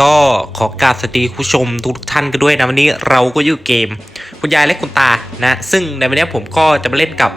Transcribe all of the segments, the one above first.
ก็ขอกราบสวัสดีคุณผู้ชมทุกท่านกันด้วยนะวันนี้เราก็อยู่เกม คุณยายและคุณตานะ ซึ่งในวันนี้ผมก็จะมาเล่นกับ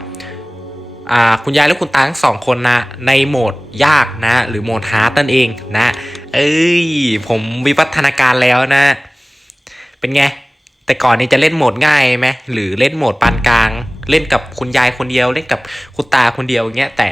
คุณยายและคุณตาทั้งสองคนนะในโหมดยากนะ หรือโหมดฮาร์ดนั่นเองนะ เอ้ยผมวิวัฒนาการแล้วนะ เป็นไง แต่ก่อนนี้จะเล่นโหมดง่ายไหมหรือเล่นโหมดปานกลาง เล่นกับคุณยายคนเดียว เล่นกับคุณตาคนเดียวอย่างเงี้ยแต่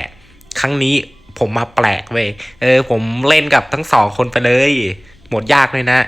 ครั้งนี้ผมมาแปลกเว้ยเออผมเล่นกับทั้งสองคนไปเลย หมดยากเลยนะ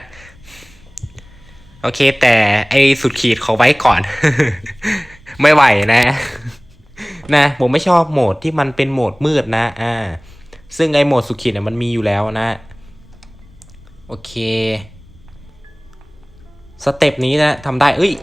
โอเค แต่ไอสุดขีดขอไว้ก่อน ไม่ไหวนะ นะ ผมไม่ชอบโหมดที่มันเป็นโหมดมืดนะ อ่า ซึ่งไอโหมดสุดขีดเนี่ยมันมีอยู่แล้วนะ โอเค สเต็ปนี้นะทำได้ เอ้ย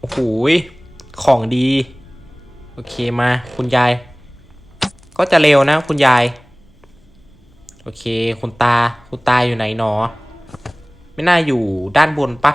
โอ้โหของดี โอเคมา คุณยาย ก็จะเร็วนะ คุณยาย โอเค คุณตา คุณตาอยู่ไหนหนอ ไม่น่าอยู่ด้านบนปะ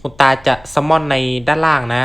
คุณตาจะสมอนในด้านล่างนะ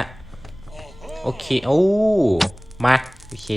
โอเค โอ้ มา โอเค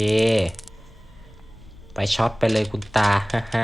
ไปช็อตไปเลยคุณตา ฮ่าฮ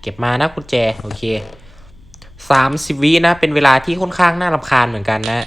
เก็บมานะคุณแจ โอเคสามสิบวินะ เป็นเวลาที่ค่อนข้างน่ารำคาญเหมือนกันนะ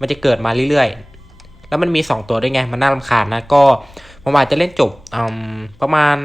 มันจะเกิดมาเรื่อยๆ แล้วมันมีสองตัวด้วยไง มันน่ารำคาญนะ ก็ผมอาจจะเล่นจบประมาณ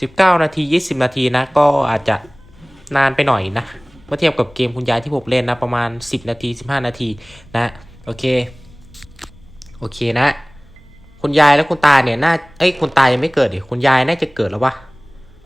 สิบเก้านาทียี่สิบนาทีนะ ก็อาจจะนานไปหน่อยนะ เมื่อเทียบกับเกมคุณยายที่ผมเล่นนะประมาณสิบนาทีสิบห้านาทีนะโอเคโอเคนะ คุณยายและคุณตาเนี่ยน่าเอ้ยคุณตายังไม่เกิดดิคุณยายน่าจะเกิดแล้ววะ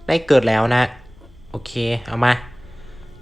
ได้เกิดแล้วนะ โอเคเอามา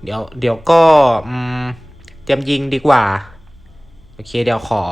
เดี๋ยวเดี๋ยวก็เตรียมยิงดีกว่า โอเคเดี๋ยวขอ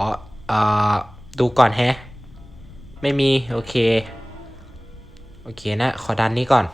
เอ่อดูก่อนแฮะ ไม่มี โอเค โอเคนะ ขอดันนี้ก่อน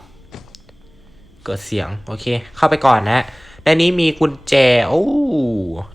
เกิดเสียง โอเค เข้าไปก่อนนะ ในนี้มีกุญแจ โอ้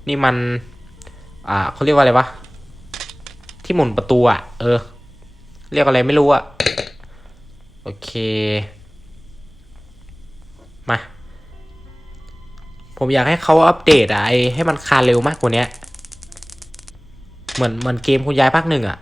นี่มัน อ่าเขาเรียกว่าอะไรวะ ที่หมุนประตูอะเออ เรียกอะไรไม่รู้อะโอเค มา ผมอยากให้เขาอัปเดตอะไอให้มันคานเร็วมากกว่านี้เหมือนเหมือนเกมคุณยายภาคหนึ่งอะ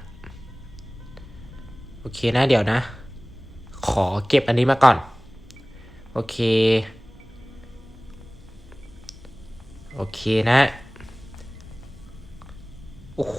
โอเคนะเดี๋ยวนะ ขอเก็บอันนี้มาก่อน โอเค โอเคนะ โอ้โห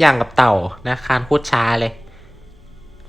อย่างกับเต่านะคานโคตรช้าเลย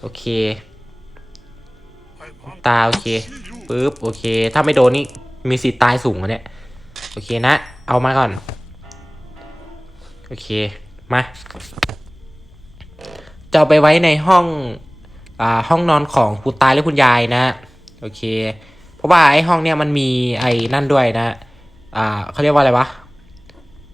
โอเค ตา โอเคปึ๊บ โอเค ถ้าไม่โดนนี่มีสิทธิ์ตายสูงกว่าเนี่ย โอเคนะ เอามาก่อน โอเค มา จะเอาไปไว้ในห้อง อ่า ห้องนอนของคุณตาและคุณยายนะ โอเค เพราะว่าไอ้ห้องเนี้ยมันมีไอ้นั่นด้วยนะ อ่าเขาเรียกว่าอะไรวะ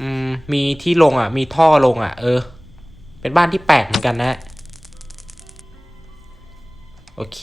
อืม มีที่ลงอะ มีท่อลงอะ เออ เป็นบ้านที่แปลกเหมือนกันนะ โอเค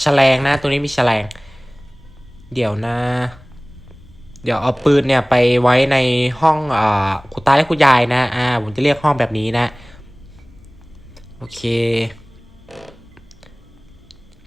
แฉลงนะ ตัวนี้มีแฉลง เดี๋ยวนะ เดี๋ยวเอาปืนเนี่ยไปไว้ในห้องอ่าคุณตาและคุณยายนะ อ่า ผมจะเรียกห้องแบบนี้นะ โอเค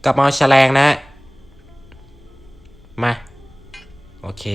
กลับมาเอาแฉลงนะ มา โอเค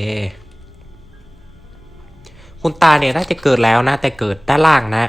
คุณตาเนี่ยน่าจะเกิดแล้วนะ แต่เกิดด้านล่างนะ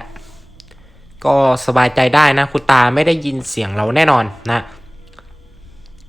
ก็สบายใจได้นะ คุณตาไม่ได้ยินเสียงเราแน่นอนนะ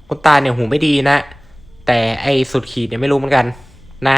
คุณตาเนี่ยหูไม่ดีนะ แต่ไอ้สุดขีดเนี่ยไม่รู้เหมือนกันนะ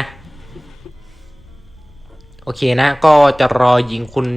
โอเคนะ ก็จะรอยิงคุณ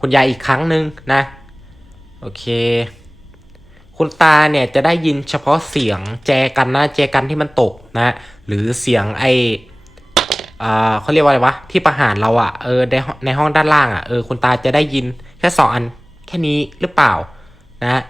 คุณยายอีกครั้งหนึ่งนะ โอเค คุณตาเนี่ยจะได้ยินเฉพาะเสียงแจกันนะแจกันที่มันตกนะ หรือเสียงไออ่าเขาเรียกว่าอะไรวะที่ประหารเราอะ่ะเออในในห้องด้านล่างอะ่ะเออคุณตาจะได้ยินแค่สองอันแค่นี้หรือเปล่านะ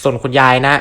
ส่วนคุณยายนะ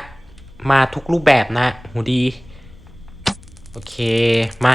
มาทุกรูปแบบนะหูดี โอเคมา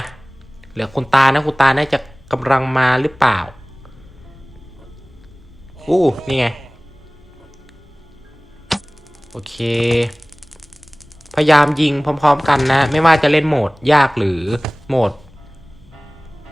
เหลือคุณตานะคุณตาน่าจะกำลังมาหรือเปล่าอู้นี่ไง โอเค พยายามยิงพร้อม ๆ กันนะ ไม่ว่าจะเล่นโหมดยากหรือโหมด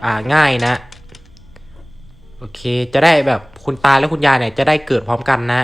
อ่าง่ายนะ โอเค จะได้แบบคุณตาและคุณยายเนี่ยจะได้เกิดพร้อมกันนะ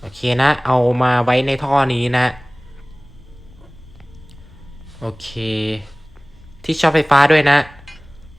โอเคนะ เอามาไว้ในท่อนี้นะ โอเค ที่ชอตไฟฟ้าด้วยนะ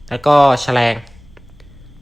แล้วก็แฉลง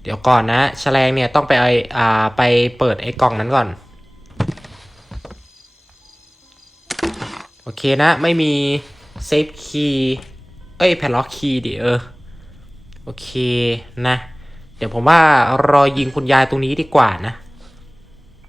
เดี๋ยวก่อนนะแฉลงเนี่ยต้องไปไออ่าไปเปิดไอ้กล่องนั้นก่อน โอเคนะ ไม่มีเซฟคีย์เอ้ยแพนล็อกคีย์ดิเออ โอเคนะ เดี๋ยวผมว่ารอยิงคุณยายตรงนี้ดีกว่านะ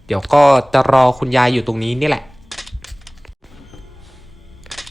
เดี๋ยวก็จะรอคุณยายอยู่ตรงนี้นี่แหละ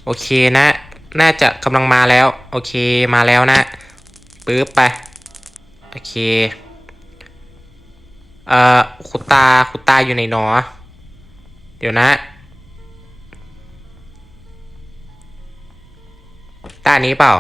โอเคนะ น่าจะกำลังมาแล้ว โอเคมาแล้วนะปึ๊บไป โอเค เอ่อคุณตาคุณตาอยู่ในหนอ เดี๋ยวนะ ตานนี้เปล่า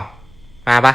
มาปะ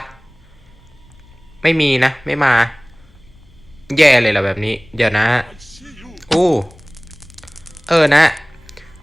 ไม่มีนะ ไม่มา แย่เลยเหรอแบบนี้ เดี๋ยวนะอู้เออนะ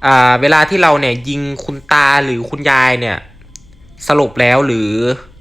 อ่า เวลาที่เราเนี่ย ยิงคุณตาหรือคุณยายเนี่ย สลบแล้วหรือ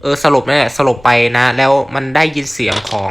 เออสลบนั่นแหละสลบไปนะ แล้วมันได้ยินเสียงของ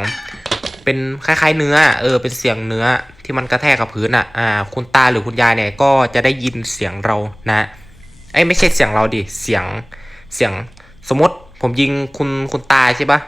เป็นคล้ายๆเนื้อ เออ เป็นเสียงเนื้อที่มันกระแทกกับพื้นอะ อ่า คุณตาหรือคุณยายเนี่ย ก็จะได้ยินเสียงเรานะไอ้ไม่ใช่เสียงเราดิ เสียง เสียง สมมติผมยิงคุณคุณตายใช่ปะ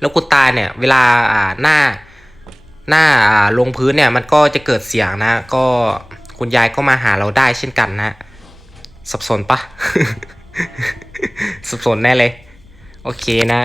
แล้วคุณตายเนี่ย เวลาอ่าหน้าหน้าอ่าลงพื้นเนี่ยมันก็จะเกิดเสียงนะ ก็คุณยายก็มาหาเราได้เช่นกันนะ สับสนปะ สับสนแน่เลย โอเคนะ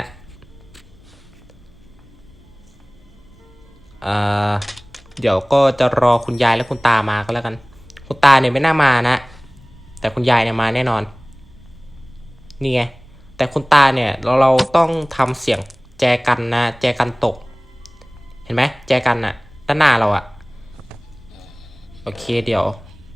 เอ่อเดี๋ยวก็จะรอคุณยายและคุณตามาก็แล้วกัน คุณตาเนี่ยไม่น่ามานะ แต่คุณยายเนี่ยมาแน่นอน นี่ไง แต่คุณตาเนี่ยเราเราต้องทำเสียงแจกันนะ แจกันตก เห็นไหมแจกันอะด้านหน้าเราอะโอเคเดี๋ยว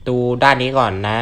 ดูด้านนี้ก่อนนะ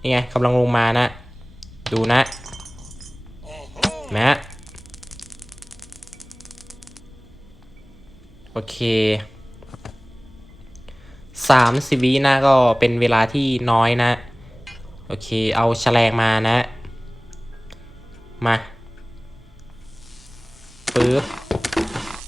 นี่ไงกำลังลงมานะ ดูนะแมะโอเคสามสิบวินะก็เป็นเวลาที่น้อยนะ โอเค เอาแฉลงมานะ มาปึ๊บ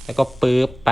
แล้วก็ปึ๊บไป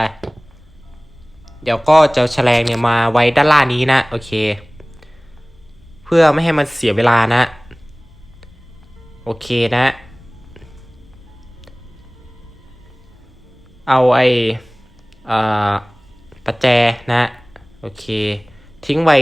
เดี๋ยวก็จะแฉลงเนี่ยมาไว้ด้านล่างนี้นะ โอเค เพื่อไม่ให้มันเสียเวลานะ โอเคนะ เอาไอ้ประแจนะ โอเค ทิ้งไว้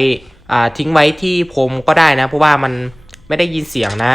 ทิ้งไว้ที่ผมก็ได้นะ เพราะว่ามันไม่ได้ยินเสียงนะ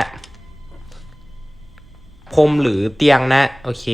พรมหรือเตียงนะ โอเค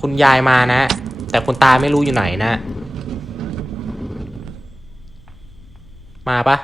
คุณยายมานะ แต่คุณตาไม่รู้อยู่ไหนนะ มาปะ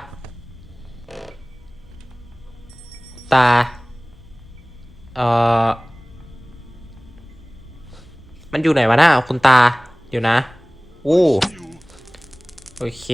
ตา เอ่อ มันอยู่ไหนวะนะคุณตา เดี๋ยวนะอู้โอเค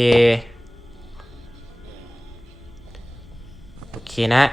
โอเคนะ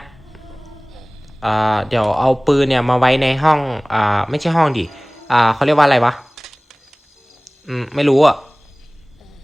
เดี๋ยวเอาปืนเนี่ยมาไว้ในห้องอ่าไม่ใช่ห้องดิอ่าเขาเรียกว่าอะไรวะอืมไม่รู้อะ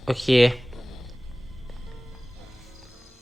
โอเค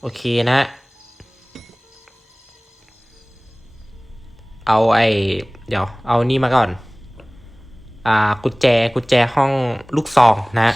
โอเคนะ เอาไอเดี๋ยว เอานี่มาก่อน อ่ากุญแจกุญแจห้องลูกซองนะ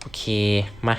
โอเค มา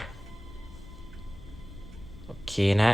โอเคนะ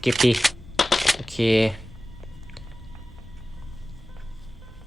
เก็บดีโอเค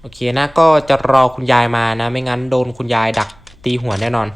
โอเคนะก็จะรอคุณยายมานะ ไม่งั้นโดนคุณยายดักตีหัวแน่นอน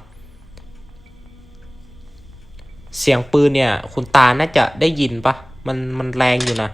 เสียงปืนเนี่ย คุณตาน่าจะได้ยินปะมันมันแรงอยู่นะ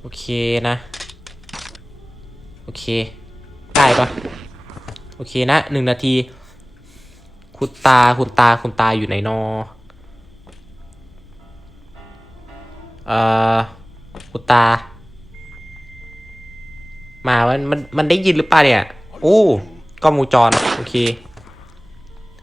โอเคนะ โอเค ได้ปะโอเคนะหนึ่งนาที คุณตาคุณตาคุณตาอยู่ไหนนอเอ่อคุณตา มามันมันมันได้ยินหรือเปล่าเนี่ยโอ้กล้องวงจรโอเค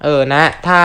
เออนะ ถ้า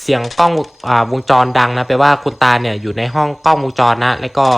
เสียงกล้องอ่าวงจรดังนะแปลว่าคุณตาเนี่ยอยู่ในห้องกล้องวงจรนะ แล้วก็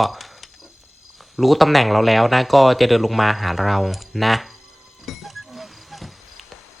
รู้ตำแหน่งเราแล้วนะ ก็จะเดินลงมาหาเรานะ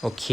โอเค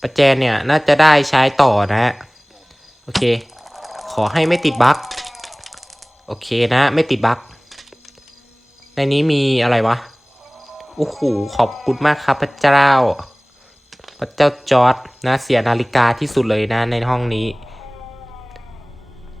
ประแจเนี่ยน่าจะได้ใช้ต่อนะโอเค ขอให้ไม่ติดบั๊กโอเคนะ ไม่ติดบั๊ก ในนี้มีอะไรวะ โอ้โห ขอบคุณมากครับพระเจ้า พระเจ้าจอร์ดนะเสียนาฬิกาที่สุดเลยนะในห้องนี้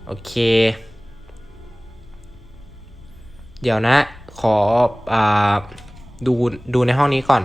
โอเค เดี๋ยวนะ ขออ่าดูดูในห้องนี้ก่อน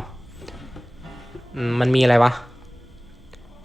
มันมีอะไรวะ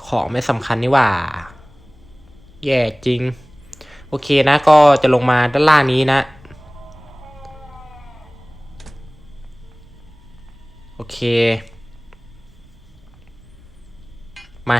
ของไม่สำคัญนี่ว่า แย่จริง โอเคนะก็จะลงมาด้านล่างนี้นะ โอ เค มา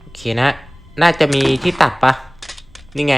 โอเคนะ น่าจะมีที่ตัดปะนี่ไง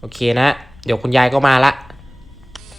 โอเคนะ เดี๋ยวคุณยายก็มาละ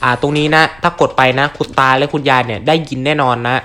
อ่า ตรงนี้นะ ถ้ากดไปนะ คุณตาและคุณยายเนี่ยได้ยินแน่นอนนะ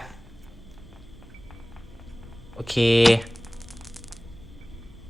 โอเค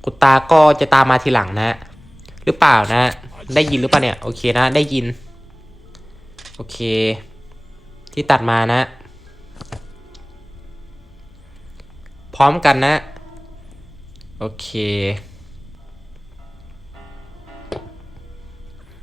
คุณตาก็จะตามมาทีหลังนะ หรือเปล่านะ ได้ยินหรือเปล่าเนี่ย โอเคนะ ได้ยิน โอเค ที่ตัดมานะ พร้อมกันนะ โอเค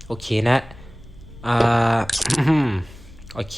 โอเคนะอ่าโอเค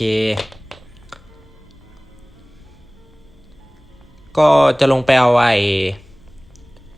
ก็จะลงไปเอาไอ้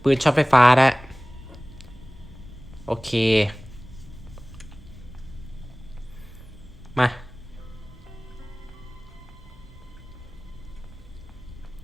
ปืนช็อตไฟฟ้านะ โอเค มา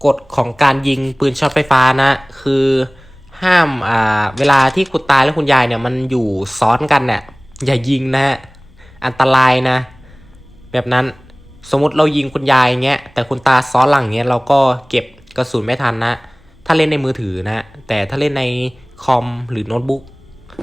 กฎของการยิงปืนช็อตไฟฟ้านะ คือห้ามอ่าเวลาที่คุณตาและคุณยายเนี่ยมันอยู่ซ้อนกันเนี่ยอย่ายิงนะฮะอันตรายนะ แบบนั้นสมมติเรายิงคุณยายเงี้ยแต่คุณตาซ้อนหลังเงี้ยเราก็เก็บกระสุนไม่ทันนะ ถ้าเล่นในมือถือนะ แต่ถ้าเล่นในคอมหรือโน้ตบุ๊ก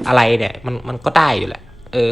อะไรเนี่ยมันมันก็ได้อยู่แหละเออ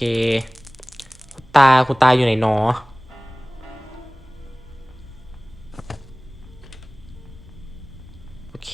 คคุณตาคุณตาอยู่ไหนหนอ โอเค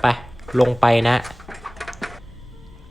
ไป ลงไปนะ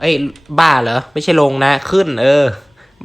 เอ้ย บ้าเหรอ ไม่ใช่ลงนะ ขึ้น เออ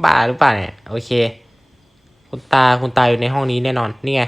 บ้าหรือเปล่าเนี่ย โอเค คุณตาคุณตาอยู่ในห้องนี้แน่นอน นี่ไง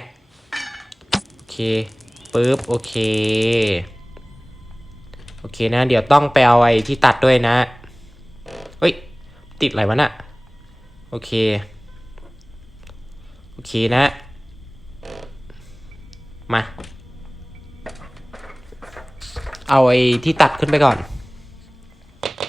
โอเคปึ๊บ โอเคโอเคนะ เดี๋ยวต้องไปเอาไอ้ที่ตัดด้วยนะ ติดอะไรวะน่ะ โอเค โอเคนะ มา เอาไอ้ที่ตัดขึ้นไปก่อน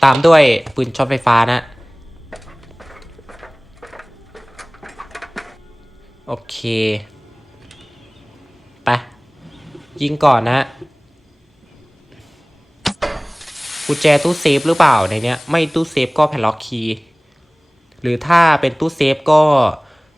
ตามด้วยปืนช็อตไฟฟ้านะ โอเค ไป ยิงก่อนนะ กุญแจตู้เซฟหรือเปล่าในเนี้ย ไม่ตู้เซฟก็แผ่นล็อกคีย์หรือถ้าเป็นตู้เซฟก็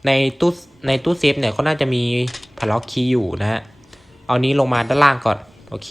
ในตู้ในตู้เซฟเนี่ยก็น่าจะมีแผ่นล็อกคีย์อยู่นะฮะเอานี้ลงมาด้านล่างก่อน โอเค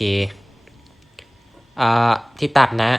อ่าที่ตัดนะ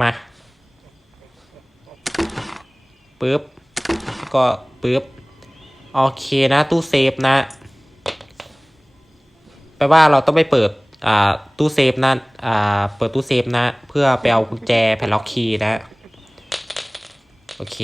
มาปึ๊บก็ปึ๊บโอเคนะตู้เซฟนะแปลว่าเราต้องไปเปิด อ่าตู้เซฟนะอ่าเปิดตู้เซฟนะ เพื่อไปเอากุญแจแผ่นล็อกคีย์นะ โอเค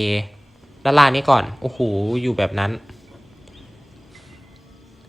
ด้านล่างนี้ก่อน โอ้โห อยู่แบบนั้น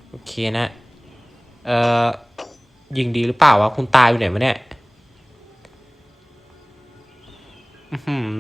โอเคนะ เอ่อ ยิงดีหรือเปล่าวะ คุณตายอยู่ไหนวะเนี่ย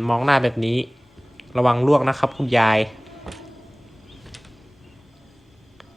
มองหน้าแบบนี้ ระวังลวกนะครับ คุณยาย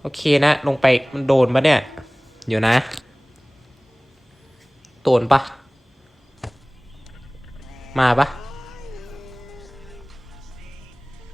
โอเคนะ ลงไปมันโดนปะเนี่ย เดี๋ยวนะ โดนปะมาปะ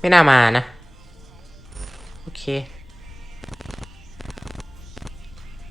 ไม่น่ามานะ โอเค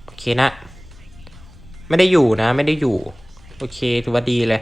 โอเคนะ ไม่ได้อยู่นะ ไม่ได้อยู่ โอเคถือว่าดีเลย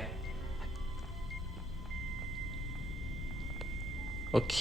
โอเค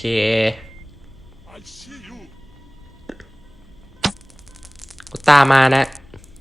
I see you. คุณตามานะ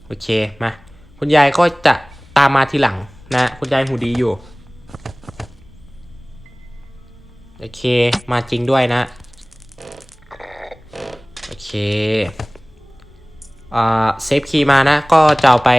โอเค มา คุณยายก็จะ ตามมาทีหลังนะ คุณยายหูดีอยู่ โอเค มาจริงด้วยนะ โอเคอ่าเซฟคีย์มานะ ก็จะเอาไป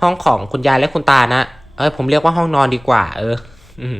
ห้องของคุณยายและคุณตานะ เอ้ยผมเรียกว่าห้องนอนดีกว่า เออ อืม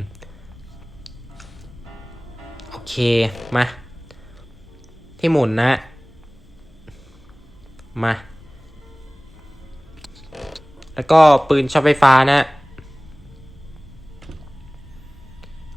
โอเค มา ที่หมุนนะ มา แล้วก็ปืนช็อตไฟฟ้านะ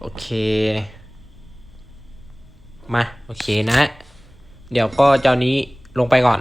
โอเค มา โอเคนะ เดี๋ยวก็เจ้านี้ลงไปก่อน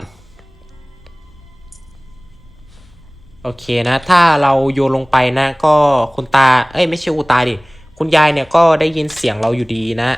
โอเคนะ ถ้าเราโยนลงไปนะ ก็คุณตา เอ้ย ไม่ใช่คุณตาดิ คุณยายเนี่ยก็ได้ยินเสียงเราอยู่ดีนะ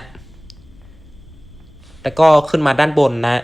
แล้วก็ขึ้นมาด้านบนนะ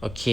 โอเค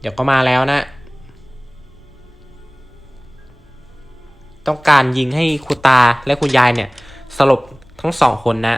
เดี๋ยวก็มาแล้วนะ ต้องการยิงให้คุณตาและคุณยายเนี่ย สลบทั้งสองคนนะ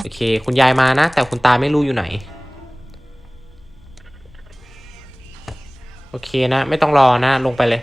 โอเค คุณยายมานะ แต่คุณตาไม่รู้อยู่ไหน โอเคนะ ไม่ต้องรอนะ ลงไปเลย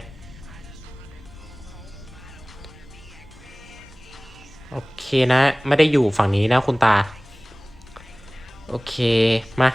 โอเคนะ ไม่ได้อยู่ฝั่งนี้นะคุณตา โอเค มา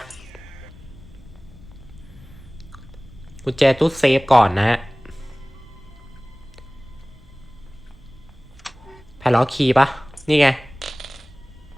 กุญแจตู้เซฟก่อนนะฮะแผ่นล็อกคีย์ปะนี่ไง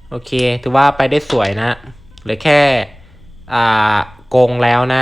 โอเค ถือว่าไปได้สวยนะเหลือแค่ อ่าโกงแล้วนะ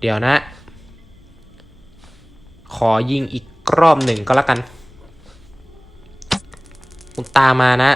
เดี๋ยวนะ ขอยิงอีกรอบหนึ่งก็แล้วกัน คุณตามานะ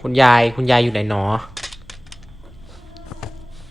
คุณยายคุณยายอยู่ไหนหนอ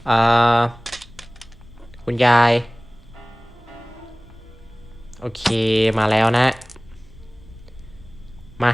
อ่าคุณยาย โอเคมาแล้วนะ มา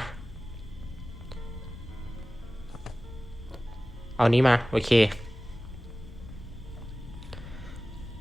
เอานี้มา โอเค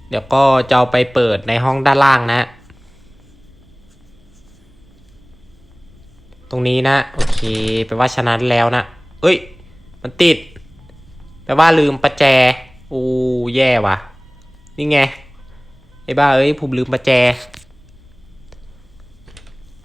เดี๋ยวก็จะเอาไปเปิดในห้องด้านล่างนะ ตรงนี้นะ โอเคแปลว่าชนะแล้วนะเอ้ย มันติด แปลว่าลืมประแจอู้แย่ว่ะ นี่ไง ไอ้บ้าเอ้ยผมลืมประแจ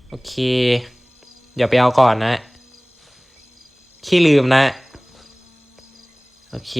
โอเคเดี๋ยวไปเอาก่อนนะ ขี้ลืมนะ โอเค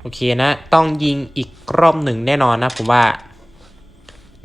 โอเคนะ ต้องยิงอีกรอบหนึ่งแน่นอนนะผมว่า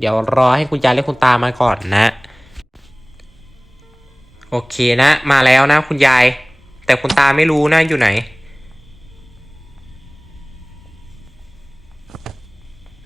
เดี๋ยวรอให้คุณยายและคุณตามาก่อนนะ โอเคนะ มาแล้วนะ คุณยาย แต่คุณตาไม่รู้นะอยู่ไหน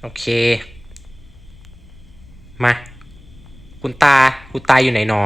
โอเค มา คุณตา คุณตาอยู่ไหนหนอ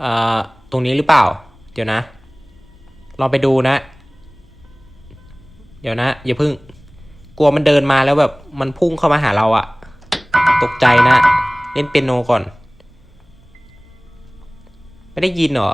เอ่อตรงนี้หรือเปล่า เดี๋ยวนะลองไปดูนะ เดี๋ยวนะ อย่าเพึ่ง กลัวมันเดินมาแล้วแบบมันพุ่งเข้ามาหาเราอะตกใจนะ เล่นเปียโนก่อน ไม่ได้ยินเหรอ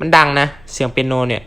มันดังนะ เสียงเปียโนเนี่ย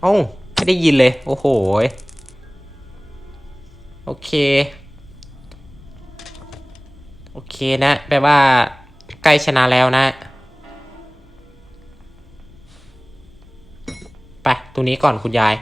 เอ้ไม่ได้ยินเลย โอ้โห โอเค โอเคนะ แปลว่า ใกล้ชนะแล้วนะ ไป ตรงนี้ก่อนคุณยาย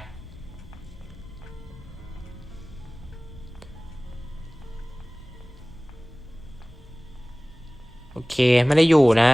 โอเค ไม่ได้อยู่นะ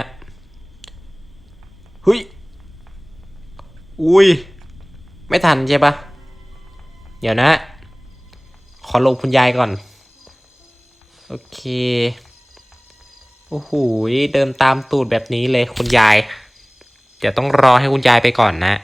เฮ้ยอุ้ย ไม่ทันใช่ปะเดี๋ยวนะ ขอลงคุณยายก่อน โอเค โอ้โหเดินตามตูดแบบนี้เลยคุณยาย เดี๋ยวต้องรอให้คุณยายไปก่อนนะ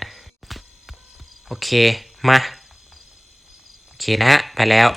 โอเค มา โอเคนะไปแล้ว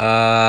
เอ่อ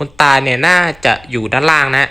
คุณตาเนี่ยน่าจะอยู่ด้านล่างนะ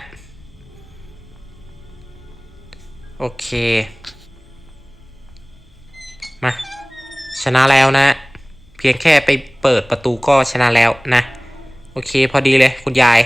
โอเค มา ชนะแล้วนะ เพียงแค่ไปเปิดประตูก็ชนะแล้วนะ โอเคพอดีเลยคุณยาย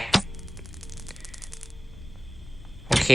โอเค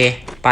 ไป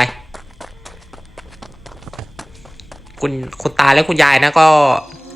คุณคุณตาและคุณยายนะก็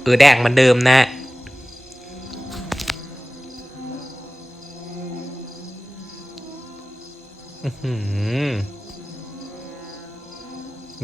เออแดงเหมือนเดิมนะ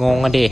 งงอะดิ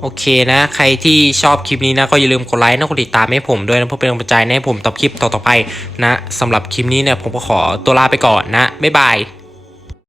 โอเคนะ ใครที่ชอบคลิปนี้นะ ก็อย่าลืมกดไลค์นะกดติดตามให้ผมด้วยนะเพื่อเป็นกำลังใจให้ผมตอบคลิปต่อๆไปนะสำหรับคลิปนี้เนี่ยผมก็ขอตัวลาไปก่อนนะ บ๊ายบาย